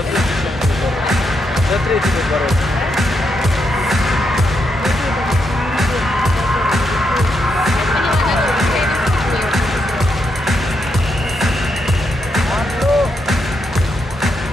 За третий подбородок. За третий подбородок.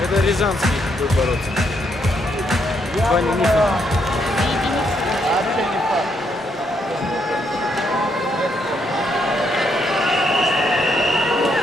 Это рязанский подбородок. Ваня Никонов.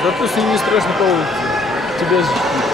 Да ты с ним не страшно по улице. Тебя защитит.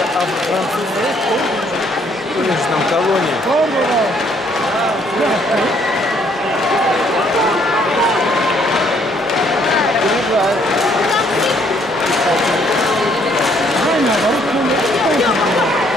французы, помнишь, там колония? Пробовал. Aynen.